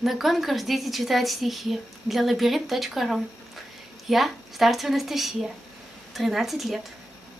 На конкурс дети читают стихи для лабиринт.ру. Я Старцева Анастасия, 13 лет,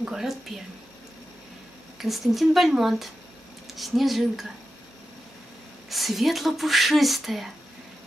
город Пермь. Константин Бальмонт, Снежинка. Светло-пушистая,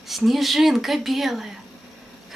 снежинка белая,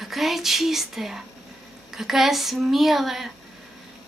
Какая чистая, какая смелая,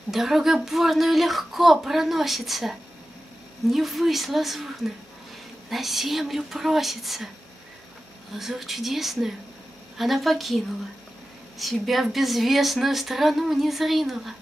Дорога бурную легко проносится, Не высь лазурную, на землю просится — Лазурь чудесную она покинула, Себя в безвестную страну не зринула.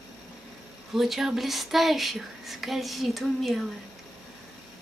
В лучах блистающих скользит умелая,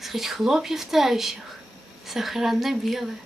Средь хлопьев тающих сохранно белая,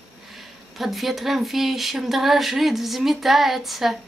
Под ветром веющим дрожит, взметается,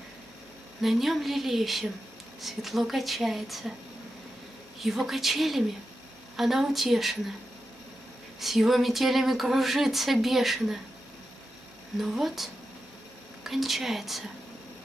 На нем лелеющим светло качается. Его качелями она утешена, С его метелями кружится бешено — но вот кончается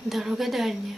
дорога дальняя,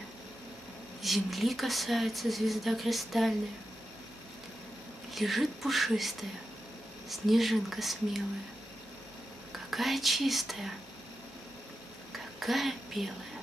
Земли касается звезда кристальная. Лежит пушистая, снежинка смелая, Какая чистая, какая белая.